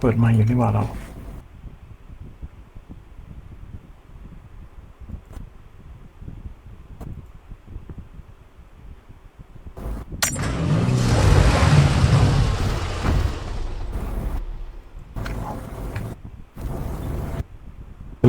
เปิดไมค์อยู่นี่หว่าเรา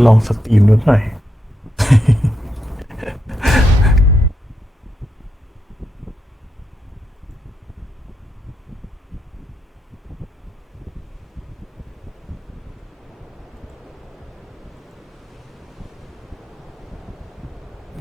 ลองสตรีมดูหน่อย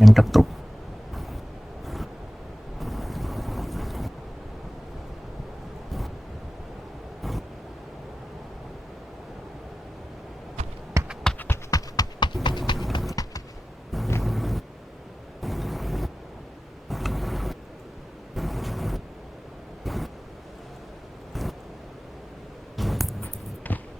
ยังกระตุก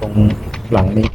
ตรง หลังนี้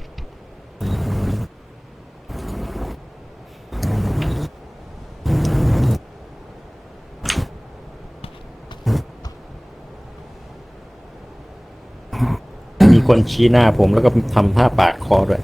มีคนชี้หน้าผมแล้วก็ทำท่าปาดคอด้วย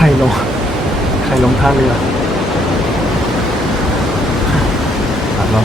ใครลง ใครลงท่าเรือถาม เรา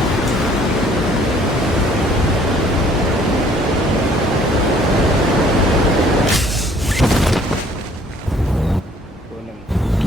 ตัวหนึ่ง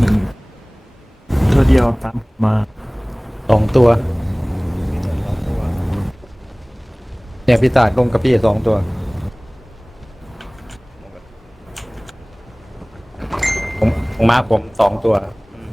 หนึ่งตัวเดียวตามมาสองตัว เนี่ยพี่ตาดลงกับพี่สองตัว ผมของมาผมสองตัว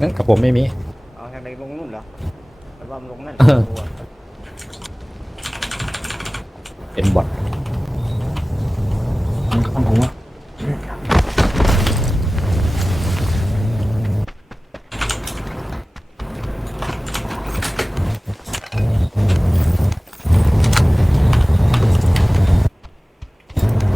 งั้นกับผมไม่มี เออ เป็นบอท ข้างผมว่า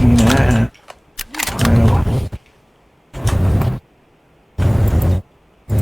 นี่นะอะไรวะ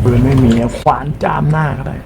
ปืนไม่มีอะ ขวานจามหน้าก็ได้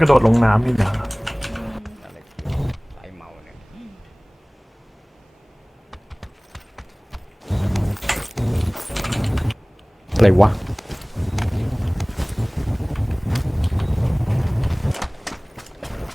กระโดดลงน้ำนี่นะ อะไรไอเมาเนี่ย อะไรวะ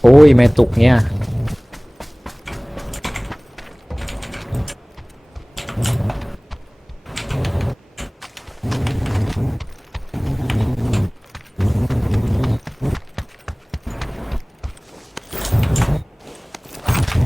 โอ้ยไม่ตุกเนี่ย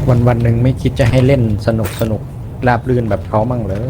วันวันหนึ่งไม่คิดจะให้เล่นสนุกสนุกราบรื่นแบบเขามั่งเหรอ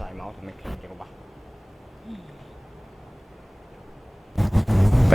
สายเมาส์ทำไมแข็งจังวะ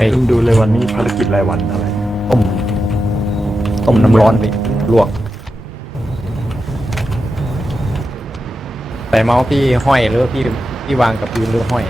ไปลืมดูเลยวันนี้ภารกิจรายวันอะไร ต้ม ต้มน้ำร้อนไปลวก แต่เมาส์พี่ห้อยหรือว่าพี่พี่วางกับพื้นหรือห้อย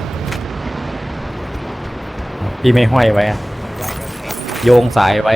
พี่ไม่ห้อยไว้อะโยงสายไว้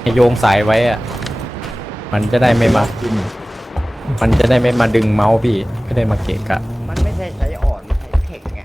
ให้โยงสายไว้อะมันจะได้ไม่มากินมันจะได้ไม่มาดึงเมาส์พี่ไม่ได้มาเกะกะ มันไม่ใช่สายอ่อนสายแข็งไง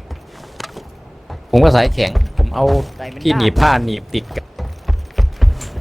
ผมก็สายแข็ง ผมเอาสายมันที่หนีบผ้าหนีบติดกับ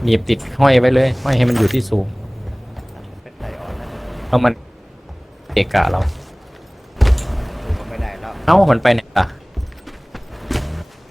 หนีบติดห้อยไว้เลย ห้อยให้มันอยู่ที่สูงเป็นสายอ่อนนั่นเพราะมันเกะกะเรา ดูก็ไม่ได้แล้วเอ้ามันไปไหนล่ะ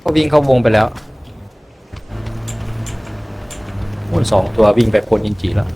ก็วิ่งเข้าวงไปแล้ววนสองตัววิ่งไปโพนอินจีแล้ว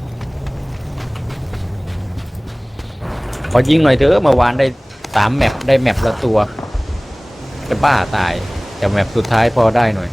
ขอยิงหน่อยเถอะเมื่อวานได้สามแมปได้แมปละตัว จะบ้าตาย แต่แมปสุดท้ายพอได้หน่อย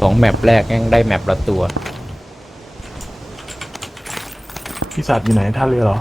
สองแมปแรกยังได้แมปละตัว พี่สัตว์อยู่ไหนท่าเรือเหรอ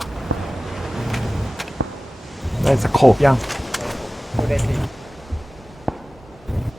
ได้สโคปยังดูได้สิ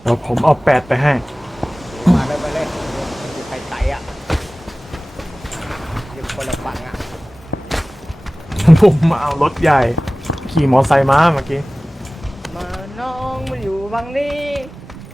เดี๋ยวผมเอาแปดไปให้ มาเลยไปเลยมันอยู่ไข่ไตอะอยู่คนละฝั่งอะ ผมมาเอารถใหญ่ ขี่มอไซค์มาเมื่อกี้มาน้องมันอยู่ฝั่งนี้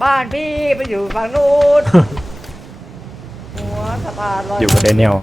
บ้านพี่ไปอยู่ฝั่งนู้นหัวสะพานลอยอยู่กับเดนิเอล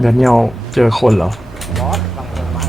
เดี๋ยวเนี่ยเจอคนเหรอ บอสฝั่งคนมา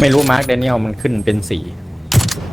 ไม่รู้มาร์กเดนิเอลมันขึ้นเป็นสี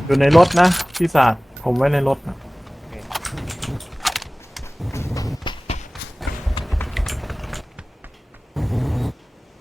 อยู่ในรถนะพี่สัตว์ผมไว้ในรถนะ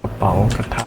กระเป๋ากระทะ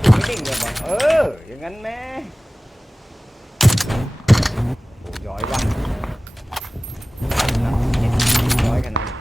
ไม่ดิ่งเลยบอกเออ อย่างนั้นแม่โอ้ย้อยว่ะย้อยขนาดนั้น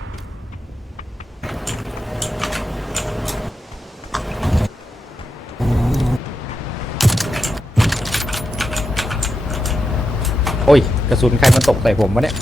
โอ้ย กระสุนใครมันตกใส่ผมวะเนี่ย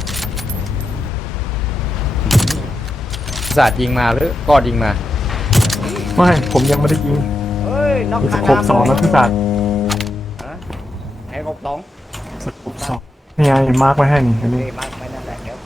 ศาสตร์ยิงมาหรือกอดยิงมา ไม่ผมยังไม่ได้ยิงเฮ้ยนอกมีสขาโคปสองแล้วพี่สัตว์ฮะไอ้กบสองสโคปสองนี่ไงมาร์กไว้ให้นี่อันนี้นี่มาไม่นั่นแหละเดี๋ยว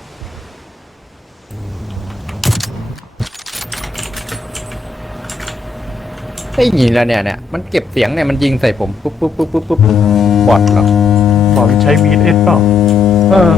ไอ้ยิงแล้วเนี่ยเนี่ยมันเก็บเสียงเนี่ยมันยิงใส่ผมปุ๊บปุ๊บปุ๊บปุ๊บปุ๊บบอดเหรอ บอกใช้วีดเอสเปล่าเออ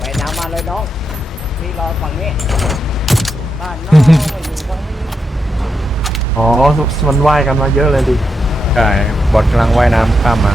ไปน้ำมาเลยน้องพี่รอฝั่งนี้บ้านน้องก็อยู่ฝั่งนี้อ๋อมันว่ายกันมาเยอะเลยดิใช่บอดกำลังว่ายน้ำข้ามมา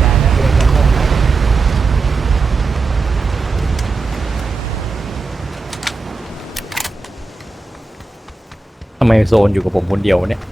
อย่านะเดี๋ยวจะตกนะ ทำ ไมโซนอยู่กับผมคนเดียววะเนี่ย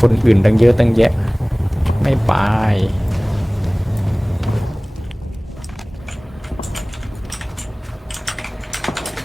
คนอื่นตั้งเยอะตั้งแยะ ไม่ไป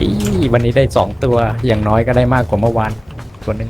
อีวันนี้ได้สองตัวอย่างน้อยก็ได้มากกว่าเมื่อวานตัวหนึ่ง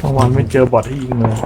เมื่อวานไม่เจอบอทที่ยิงเลย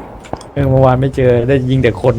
เออเมื่อวานไม่เจอได้ยิงแต่คน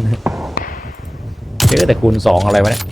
เจอแต่คูณสองอะไรวะเนี่ย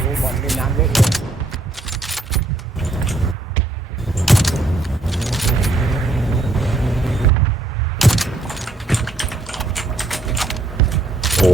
ดูบอลเล่นน้ำเยอะเลย โอ้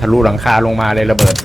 ทะลุหลัง คาลงมาเลยระเบิด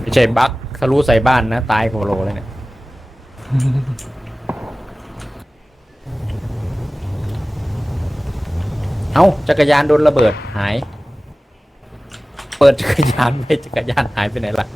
ไม่ใช่บั๊กทะลุใส่บ้านนะ ตายโคโลเลยเนี่ย เอาจักรยานโดนระเบิดหาย เปิดจักรยานไม่จักรยานหายไปไหนล่ะ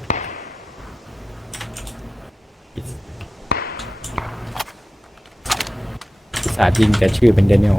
สายิงแต่ชื่อเป็นเดนิเอล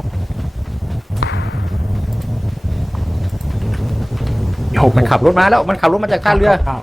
โยก มันขับรถมาแล้ว มันขับรถมาจากท่าเรือข้าว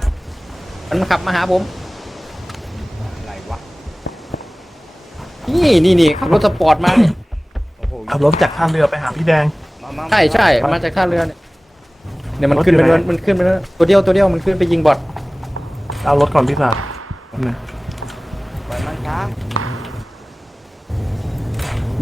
มันขับมาหาผม อะไรวะ นี่นี่นี่ขับรถสปอร์ตมาเนี่ยโอ้โหขับรถจากท่าเรือไปหาพี่แดง มามาใช่ใช่มาจากท่าเรือเนี่ยเนี่ยมันรถขึ้นไปอยู่ไหนแล้วมันขึ้นไปแล้วตัวเดียวตัวเดียวมันขึ้นไปยิงบอทเอารถก่อนพี่สาดนะปล่อยมันช้า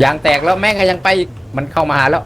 ยางแตกแล้วแม่งก็ยังไปอีกมันเข้ามาหาแล้ว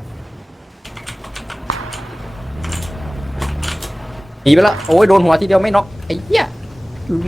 หนีไปแล้วโอ้ยโดนหัวทีเดียวไม่น็อกไอ้เหี้ย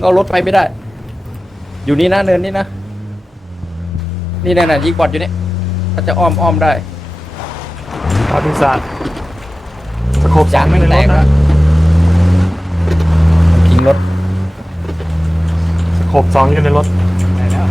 เอารถไปไม่ได้ อยู่นี่นะเนินนี่นะนี่นั่นน่ะยิงบอทอยู่เนี่ยถ้าจะอ้อมอ้อมได้เอาพี่สาดสโคบสอยางงอยู่มันในแตรถกแล้นะวมันทิ้งรถสโคบสองอยู่ในรถได้แล้ว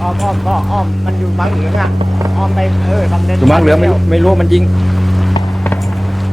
อ้อมอ้อมก็อ้อมมันอยู่บางเหลืองอะอ้อมไปเออทำเดินอยู่มังเหลือไม่รู้ไม่รู้มันยิง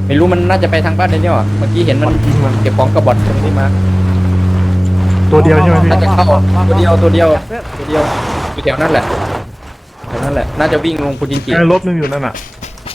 ไม่รู้มันน่าจะไปทางบ้านเดนเนี่ยว่ะเมื่อกี้เห็นมันยิงมันเก็บของกระบอกตรงนี้มาตัวเดียวใช่ไหมพี่น่าจะเข้าตัวเดียวตัวเดียวตัวเดียวอยู่แถวนั้นแหละแถวนั้นแหละน่าจะวิ่งลงคุณจิงจิไอ้รถนึงอยู่นั่นน่ะ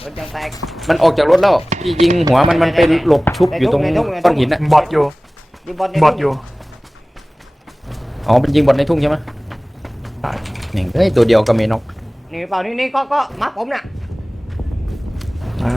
รถยังแตกมันออกจากรถแล้วพี่ยิงหัวมันมันเป็นหลบชุบอยู่ตรงก้อนหินน่ะบอดอยู่ยิงบอลในบอดอยู่อ๋อเป็นยิงบอลในทุ่งใช่ไหมใช่แม่งเฮ้ยตัวเดียวก็ไม่น็อกนี่เปล่านี่นี่ก็ก็มาร์คผมน่ะอ่า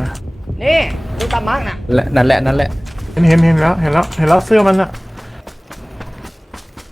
นี่ดูตามมาร์กน่ะและนั่นแหละนั่นแหละเห็นเห็นเห็นแล้วเห็นแล้วเห็นแล้วเสื้อมันน่ะ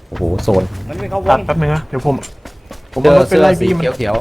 โอ้โหโซนมันมีเขาวตัดงแป๊บนึงนะเดี๋ยวผม ผมเจเอาอรถไปเสื้อไล่สีบี้มันเขียว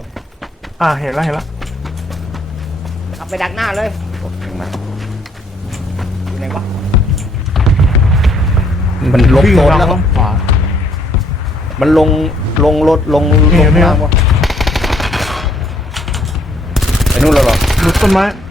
อ่าเห็นแล้วเห็นแล้วขับไปดักหน้าเลยๆโอ้ยมาอยู่ไหนวะมันลบวิ่งโซนเราแล้วข้างขวา มันลงลงรถลงนี่ลงนี่น้ำวะไปนู่นแล้วเหรอหลุดต้นไม้หลุ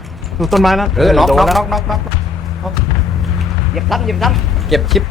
ดต้นไม้นะเออน็อกโดน็อกแล้วน็อกน็อกน็อกเหยียบซ้ำเหยียบซ้เก็บชิป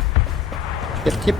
เก็บชิป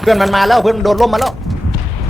เพื่อนมันมาแล้วเพื่อนมันโดนล่มมาแล้ว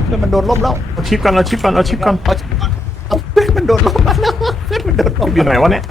เพื่อนมันโดนล่มแล้วเอาชิปก่อนเอาชิปก่อนเอาชิปก่อนเอาชิปก่อนเอาเพื่อนมันโดนล่มมาแล้วเพื่อนมันโดนล่มอยู่ไหนวะเนี่ย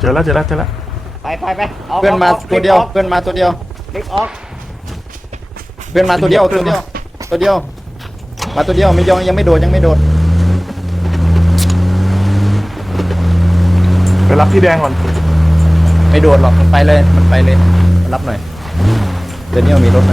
เจอแล้วเจอแล้วเจอแล้วำไปไปไปกเพื่อนมาออกตัวเดียวรีบออกเพื่อนมาตัวเดียวรีบออกเพื่อนมาตัวเดียวตัวเดียว ตัวเดียว มาตัวเดียวไม่ยอมยังไม่โดดยังไม่โดด ไปรับพี่แดงก่อนไม่โดดหรอกมันไปเลยมันไปเลยมารับหน่อยเดี๋ยวนี้มีรถไหม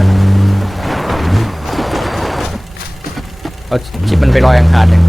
เอาชิปมันไปลอยอังคารเนี่ย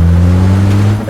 ไ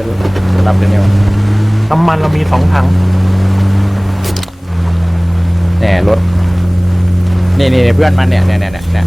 ปรับเดี๋ยวนี้น้ำมันเรามีสองถังแหน่รถนี่นี่เพื่อนมันเนี่ยเนี่ยเนี่ยเนี่ย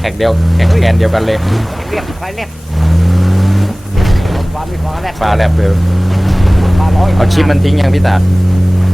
แท็กเดียวแท็กแกนเดียวกันเลยเรียบไปเรียบความมีความแรกปลาแลบเลย ปลาร้อยเอาชิปมันทิ้งยังพี่ตา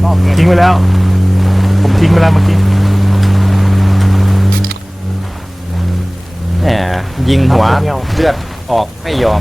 ก็เก็บทิ้งไว้แล้ว ผมทิ้งไปแล้วเมื่อกี้แหมยิงหัวเลือดออกไม่ยอม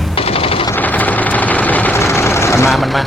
มันมามันมา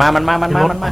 มามันมามันมามันมา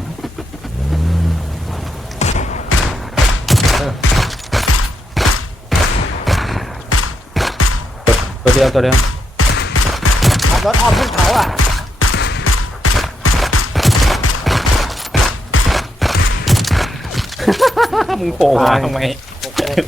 เออตัวเดียวตัวเดียวขับรถอ้อมขึ้นเขาอะ มึงโผล่มาทำไม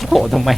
โผล่ทำไม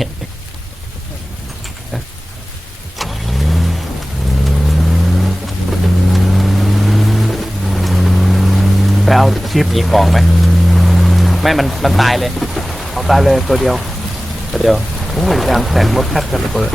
ไปเอาชิปมีของไหมไม่มันมันตายเลยเอาตายเลยตัวเดียวตัวเดียวโอ้ยยางแตกรถแทบจะระเบิด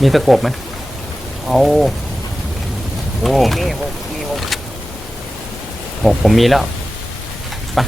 มีสะกบไหมเอาโอ้มีหกมีหกโหผมมีแล้ว ไป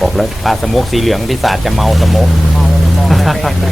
บอกแล้วปลาสโมกสีเหลืองที่ศาสตร์จะเมาสโมกมองมองไปไปไป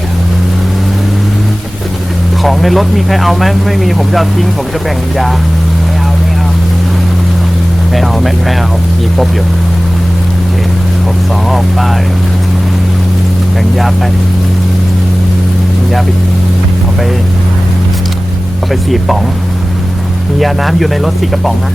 ของในรถมีใครเอาไหมไม่มีผมจะเอาทิ้งผมจะแบ่งยา ไม่เอาไม่เอาไม่เอาไม่ไม่เอา มีครบอยู่ โอเคผมสองออกไปแบ่งยาไปยาไปเอาไป เอาไปสี่ป๋อง มียาน้ำอยู่ในรถสี่กระป๋องนะ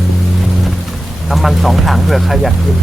น้ำมันสองถังเผื่อใครอยากกิน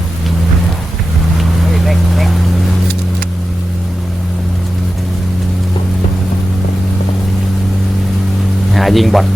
เฮ้ยเล็กเล็กหายิงบอท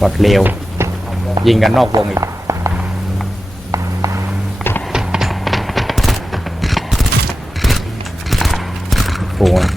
บอทเร็ว ยิงกันนอกวงอีก โอ้โห ฝูงอะ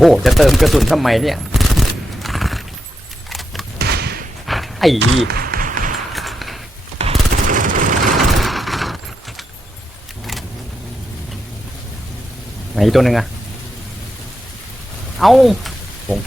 โอ้โห จะเติมกระสุนทำไมเนี่ย ไอ้ไหนตัวหนึ่งอะเอาผม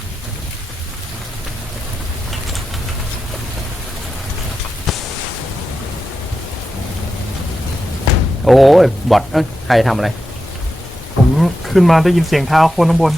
โอ้ยบอทเอ้ยใครทำอะไร ผมขึ้นมาได้ยินเสียงเท้าคนข้างบน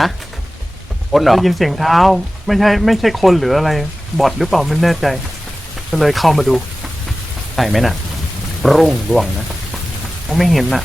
ฮะคนเหรอ ได้ยินเสียงเท้า ไม่ใช่ไม่ใช่คนหรืออะไร บอทหรือเปล่าไม่แน่ใจ ก็เลยเข้ามาดูใช่ไหมน่ะ รุ่งร่วงนะ ผมไม่เห็นน่ะ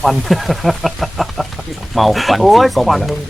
ควันเมาควันโอ้สียส้มควันแล้ว มึง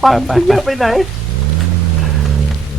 ควันไปไปเยอะไปไหน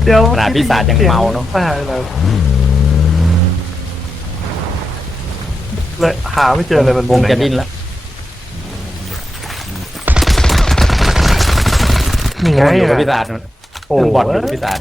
เดี๋ยวขนาดพี่สาดยังเมาเนอะใช่เลยเลยหาไม่เจอเลยมันวงจะไหดิ้นแล้ว นี่ไงมันอยู่กับอะพิศาจมันโอ้บอทโหอยู่กับพิศาจ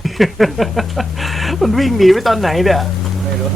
มันวิ่งหนีไปตอนไหนเนี่ยไม่รู้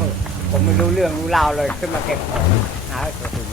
ผมไม่รู้เรื่องรู้ราวเลยขึ้นมาเก็บของหากระสุน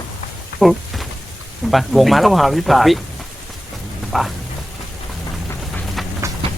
ไปวงมาต้แล้อวงหาวิสาวิ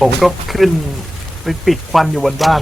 ผมก็ขึ้นไปปิดควันอยู่บนบ้าน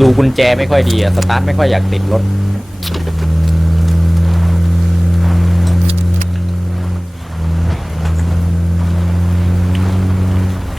ดูกุญแจไม่ค่อยดีอะสตาร์ทไม่ค่อยอยากติดรถ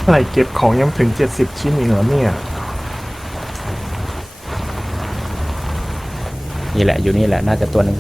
อะไรเก็บของยังไม่ถึงเจ็ดสิบชิ้นอีกเหรอเนี่ย นี่แหละอยู่นี่แหละ น่าจะตัวหนึ่ง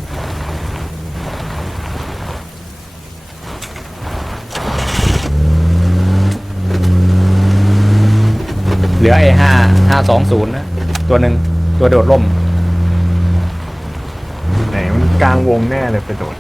เหลือไอ้ห้าห้าสองศูนย์นะตัวหนึ่งตัวโดดร่ม ไหนมันกลางวงแน่เลยไปโดด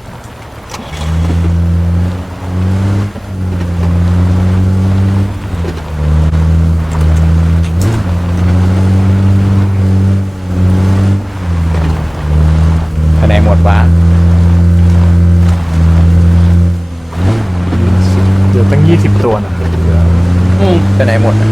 คะแนนหมดวะ เดี๋ ยวตั้งยี่สิบตัวนะเหลือคะแนนหมดอะ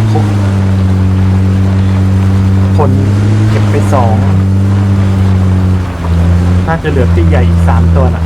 คนเก็บไปสอง น่าจะเหลือที่ใหญ่อีกสามตัวนะ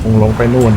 คงลงไปนู่น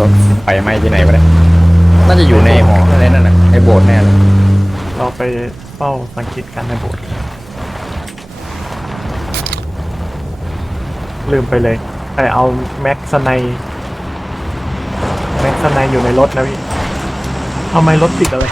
รถไฟไหม้ที่ไหนวะเนี่ย น่าจะอยู่ในหออะไรนั่นน่ะในโบสถ์แน่เลยเราไปเฝ้าสังเกตการณ์ในโบสถ์ลืมไปเลยไปเอาแม็กสไนแม็กสไนอยู่ในรถนะพี่ทำไมรถติดอะไร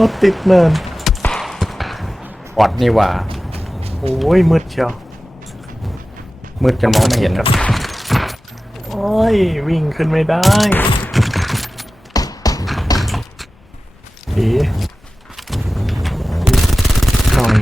รถติดเนินปอดนี่หว่า โอ้ยมืดเชียวมืดจนมองไม่เห็นนะ โอ้ย วิ่งขึ้นไม่ได้ดีหน่อย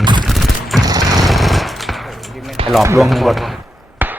ยิงไม่ไอ้หลอกลวงข้างบน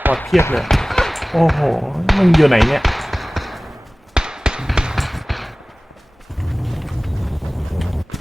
ปอดเพียบเลย โอ้โห มึงอยู่ไหนเนี่ย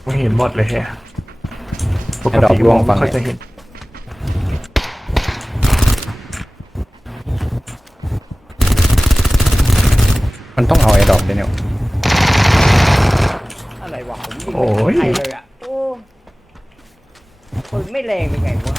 มึงเห็นหมดเลยแฮะปกไอ้ดอกติลวงมองฝั่ไม่งค่อยไหนจะเห็นมันต้อง เอาไอ้ดอกเดี๋ยวเนี่ยอะไรวะผมยิงโอ้ย ไม่ได้เลยอะโอ้ปืนไม่แรงเป็นไงวะ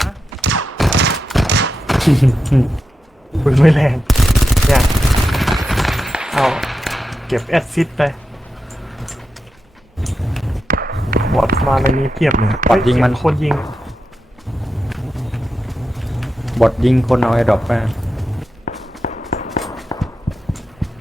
ปืนไม่แรงอยากเอาเก็บแอดซิดไปบอดมาในนี้เพียบเลยบอทยิงมัน เฮ้เสีคนยิงบอดยิงคนเอาไอ้ดอกมา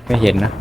ไม่เห็นนะ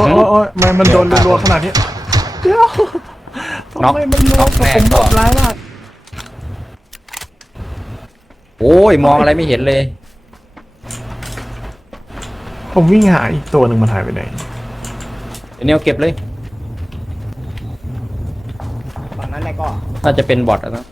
โอ้ยโอ้ยทำไมมันโดนรัวๆขนาดนี้เดี๋ยวทำไมมันรัวกับผมโหดร้ายมากโอ้ยมองอะไรไม่เห็นเลย ผมวิ่งหาอีกตัวหนึ่งมันหายไปไหนเนี้ยเก็บเลยฝั่งนั้นอะไรก็น่าจะเป็นบอทนะ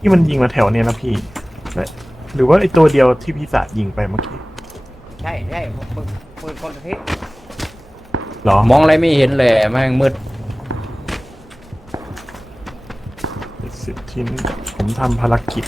ที่มันยิงมาแถวเนี้ยนะพี่ หรือว่าไอตัวเดียวที่พี่สายิงไปเมื่อกี้ใช่ใช่ปืนปืนคนละทิศเหรอมองอะไรไม่เห็นเลยแม่งมืดสิบชิ้น ผมทำภารกิจ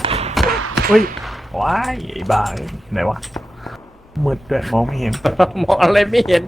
เฮ้ยว้ายไอ้บ้าเอ้ยไหนวะมืดด้วยมองไม่เห็น มองอะไรไม่เห็น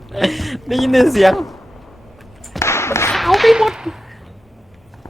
ได้ยินแต่เสียงมันขาวไปหมดอยู่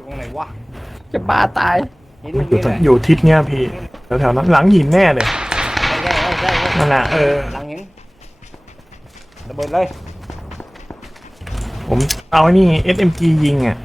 ตรงไหนวะจะบ้าตายนี่ดูอยู่นี่ตรเลงยอยู่ทิศเนี้ยพี่ แถวๆนั้นหลังหินแน่เลยใช่ใช่ใช่ใช่นั่นน่ะเออหลังหินระเบิดเลยผมเอาไอ้นี่ SMG ยิงอะ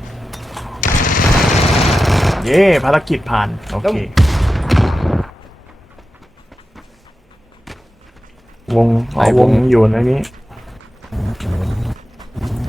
เย้ภารกิจผ่าน โอเค วงอ๋อไหนววงงอยู่ในนี้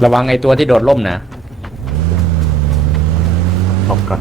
ระวังไอ้ตัวที่โดดร่มนะหลบก่อน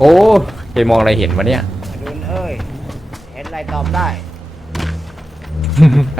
โอ้ไปมองอะไรเห็นวะเนี่ยดุนเอ้ย เห็นอะไรตอบได้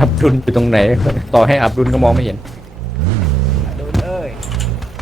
อับดุลอยู่ตรงไหน ต่อให้อับดุลก็มองไม่เห็นดุนเอ้ย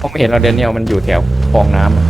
มองไม่เห็นเราเดนเนียลมันอยู่แถวคลองน้ำอะ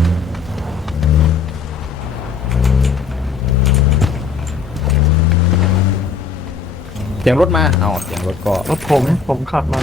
เสียงรถมาเอาเสียงรถก็ รถผมผมขับมา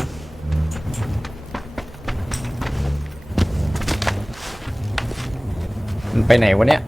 มันไปไหนวะเนี่ย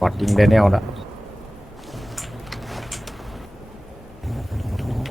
กอดยิงเดนเนียลละ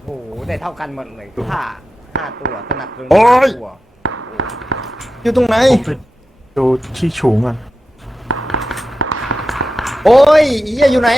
โอ้โหได้เท่ากันหมดเลยห้าห้าตัวสนับสนุนโอ้ย ตัวอยู่ตรงไหนไปดูที่ฉูงอะโอ้ยอีเหี้ยอยู่ไหน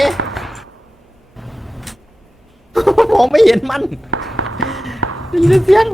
มองไม่เห็นมันได้ยินแต่เสียง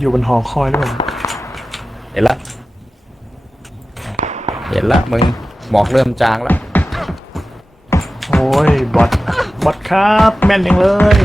อยู่บนหอคอยหรือเปล่า เห็นละ เห็นละมึงหมอกเริ่มจางละโอ้ยบอทบอทครับ แม่นยังเลย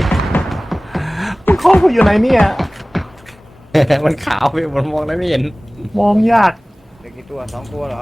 มันคอผมอยู่ไหนเนี่ย มันขาวไปมันมองอะไรไม่เห็น มองยากเหลือกี่ตัวสองตัวเหรอ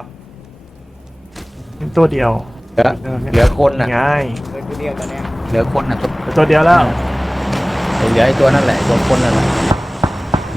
เป็นตัวเดียวเหลือเหลือคนน่ะง่ายเหลือตัวเดียวตอนเนี้ยเหลือคนน่ะตัวเป็นตัวเดียวแล้วเหลือไอ้ตัวนั่นแหละตัวคนนั่นแหละ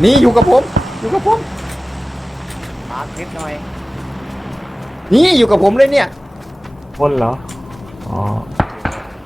นี่อยู่กับผม อยู่กับผมมาร์คนิดหน่อยนี่อยู่กับผมเลยเนี่ยคนเหรอ อ๋อ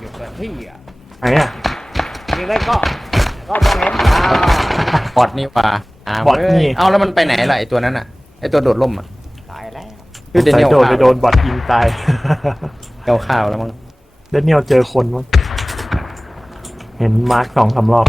อยู่กับที่อะไหนอะยิงเลยก็ ก็มองเห็นอ่าบอดนี่ว่าอ่าบอทนี่ เอ้ยเอาแล้วมันไปไหนล่ะไอ้ตัวนั้นอะไอ้ตัวโดดร่มอะตายแล้วคือเดนใส่เนียลโดนข้าไปวโดนบอทยิงตาย เดนข้าวแล้วมั้งเดนเนียลเจอคนมั้งเห็นมาร์คสองสามรอบ